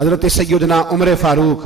हज़रत सैदना उमर फारूक।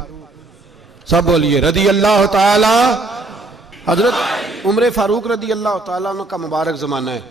सब बोलिए रदी अल्लाह ताला। हज़रत उमर फारूक रदी अल्लाह ताला का मुबारक ज़माना है।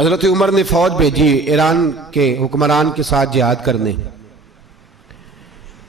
हज़रत उमर ने फौज भेजी ईरान के हुक्मरान के साथ जिहाद करने।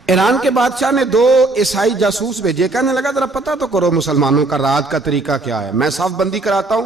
ईरान के बादशाह ने दो ईसाई जासूस भेजे। कहने लगा, जरा पता तो करो मुसलमानों का रात का तरीका क्या है। मैं साफ़ बंदी कराता हूँ।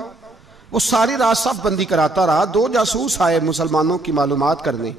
वो सारी रात साफ़ बंदी कराता रहा। दो जासूस आए मुसलमानों की मालूम करने।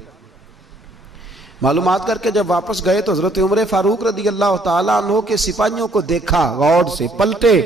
मालूम करके जब वापस गए तो हज़रत उम्र फारूक रदी अल्लाह तहो के सिपाहियों को देखा, गौर से पलटे।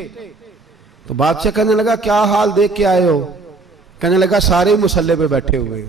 तो बादशाह कहने लगा, क्या हाल देख के आए हो? कहने लगा, सारे मुसल्ले पे बैठे हुए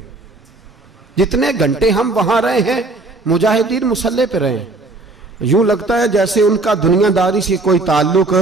जितने घंटे हम वहाँ रहे हैं, मुजाहिदीन मुसल्ले पे रहे यूँ लगता है जैसे उनका दुनियादारी से कोई ताल्लुक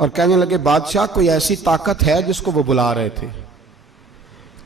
और कहने लगे, बादशाह, कोई ऐसी ताकत है जिसको वो बुला रहे थे?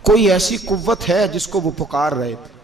कोई ऐसी कुव्वत है जिसको वो पुकार रहे थे?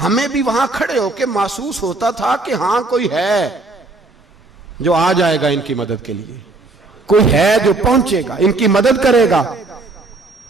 हमें भी वहाँ खड़े होके महसूस होता था कि हाँ, कोई है जो आ जाएगा इनकी मदद के लिए। कोई है जो पहुंचेगा, इनकी मदद करेगा।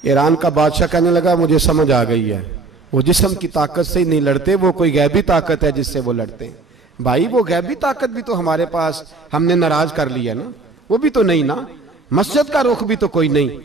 ईरान का बादशाह कहने लगा, मुझे समझ आ गई है। वो जिसम की ताकत से ही नहीं लड़ते, वो कोई गैबी ताकत है जिससे वो लड़ते हैं। भाई, वो गैबी ताकत भी तो हमारे पास, हमने नाराज़ कर लिया ना। वो भी तो नहीं ना। मस्जिद का रुख भी तो कोई नहीं।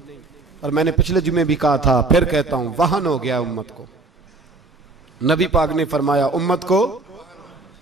और मैंने पिछले जुमे भी कहा था, फिर कहता हूँ, वाहन हो गया उम्मत को। नबी पाक ने फरमाया, उम्मत को,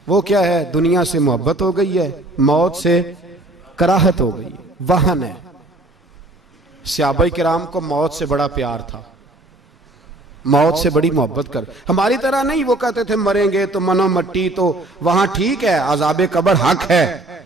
वो क्या है? दुनिया से मोहब्बत हो गई है, मौत से कराहत हो गई वाहन है। सियाबई कराम को मौत से बड़ा प्यार था। मौत से बड़ी मोहब्बत कर। हमारी तरह नहीं, वो कहते थे, मरेंगे तो मनो मट्टी तो वहाँ ठीक है आजाब कबर हक है।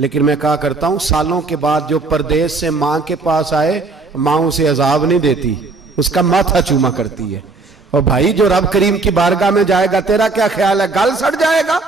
लेकिन मैं कहा करता हूँ, सालों के बाद जो परदेश से माँ के पास आए, माँ उसे अजाब नहीं देती, उसका माथा चूमा करती है। और भाई जो रब करीम की बारगाह में जाएगा, तेरा क्या ख्याल है? गल सड़ जाएगा।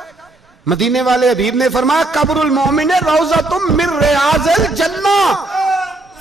मदीने वाले हबीब ने फरमाया, कबरुल मोमिन रोजा तुम मिर रियाजल जन्ना।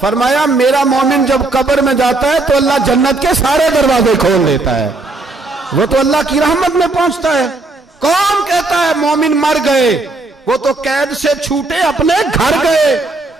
फरमाया, मेरा मोमिन जब कब्र में जाता है तो अल्लाह जन्नत के सारे दरवाजे खोल देता है। वो तो अल्लाह की रहमत में पहुँचता है। कौन कहता है, मोमिन मर गए? वो तो कैद से छूटे अपने घर गए।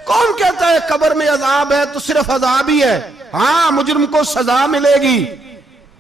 कौन कहता है, कब्र में अजाब है तो सिर्फ़ अजाब ही है। हाँ मुजरम को सजा मिलेगी।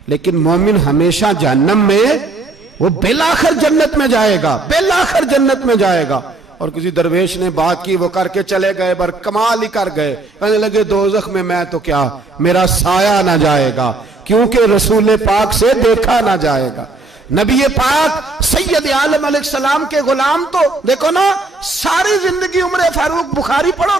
लेकिन मोमिन हमेशा जहन्नम में, वो बेलाखर जन्नत में जाएगा, बेलाखर जन्नत में जाएगा। और किसी दरवेश ने बात की, वो करके चले गए पर कमाल ही कर गए। कहने लगे, दोजख में मैं तो क्या, मेरा साया ना जाएगा, क्योंकि रसूल पाक से देखा ना जाएगा। नबी पाक, सैयद आलम सलाम के गुलाम तो देखो ना, सारी ज़िंदगी उम्र फारूक बुखारी पढ़ो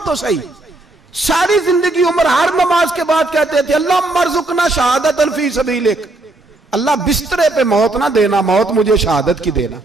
तो सही। सारी ज़िंदगी उम्र हर नमाज़ के बाद कहते थे, अल्लाह मरजुकना शहादत अल्फी सभी लेख अल्लाह बिस्तरे पे मौत ना देना, मौत मुझे शहादत की देना।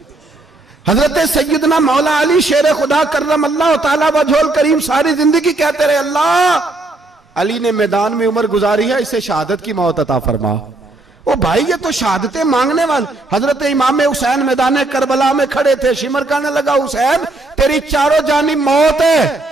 हज़रत सैदना मौला अली शेर खुदा करम, अल्लाह तजोल करीम सारी ज़िंदगी कहते रहे, अल्लाह, अली ने मैदान में उम्र गुजारी है, इसे शहादत की मौत अता फरमा। ओ भाई, ये तो शहादतें मांगने वाले हज़रत इमाम हुसैन मैदान करबला में खड़े थे, शिमर कहने लगा, हुसैन, तेरी चारों जानी मौत है।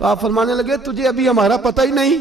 तो आप फरमाने लगे, तुझे अभी हमारा पता ही नहीं।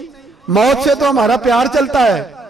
मौत से तो हमारा प्यार चलता है।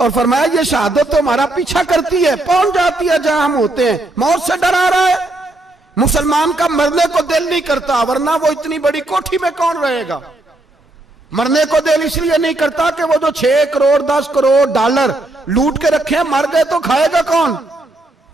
और फरमाया, ये शहादत तो हमारा पीछा करती है। पहुँच जाती है जहाँ हम होते हैं? मौत से डरा रहा है। मुसलमान का मरने को दिल नहीं करता, वरना वो इतनी बड़ी कोठी में कौन रहेगा? मरने को दिल इसलिए नहीं करता कि वो जो छह करोड़, दस करोड़ डॉलर लूट के रखे मर गए तो खाएगा कौन?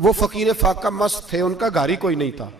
वो फकीर फाका मस्त थे, उनका ही कोई नहीं था।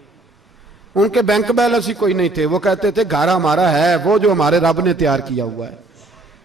उनके बैंक बैलेंस ही कोई नहीं थे। वो कहते थे, घर हमारा है, वो जो हमारे रब ने तैयार किया हुआ है।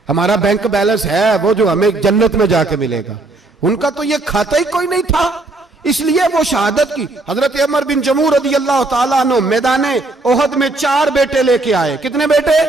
हमारा बैंक बैलेंस है, वो जो हमें जन्नत में जाके मिलेगा। उनका तो ये खाता ही कोई नहीं था। इसलिए वो शहादत की। हज़रत अमर बिन जमूर रदी अल्लाह तनो मैदान ओहद में चार बेटे लेके आए। कितने बेटे?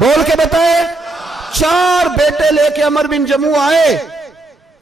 बोल के बताए। चार बेटे लेके अमर बिन जमू आए।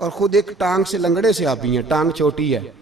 और खुद एक टांग से लंगड़े से आप टांग छोटी है।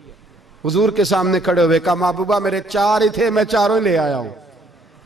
हुजूर के सामने खड़े हुए, कहा, महबूबा, मेरे चार ही थे, मैं चारों ले आया हूँ।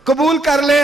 कबूल कर ले।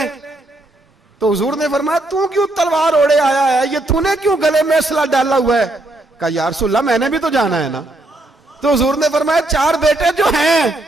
तो हुजूर ने फरमाया, तू क्यों तलवार ओढ़े आया है? ये तूने क्यों गले में असला डाला हुआ है? कहा, यार, सुल्ला, मैंने भी तो जाना है ना? तो हुजूर ने फरमाया, चार बेटे जो हैं।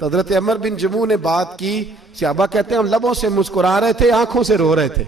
तो हज़रत अमर बिन जमू ने बात की, सियाबा कहते हैं, हम लबों से मुस्कुरा रहे थे, आँखों से रो रहे थे।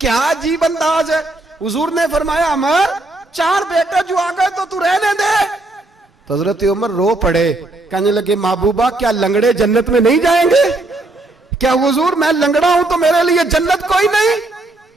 क्या अजीब अंदाज है? हुजूर ने फरमाया, अमर, चार बेटे जो आ गए तो तू रहने दे तो हज़रत उमर रो पड़े, कहने लगे, महबूबा, क्या लंगड़े जन्नत में नहीं जाएँगे? क्या हुजूर, मैं लंगड़ा हूँ तो मेरे लिए जन्नत कोई नहीं?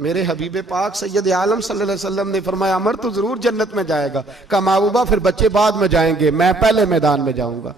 मेरे हबीब पाक सैयद आलम वसल्लम ने फरमाया, अमर तो ज़रूर जन्नत में जाएगा। कहा, महबूबा, फिर बच्चे बाद में जाएँगे, मैं पहले मैदान में जाऊँगा।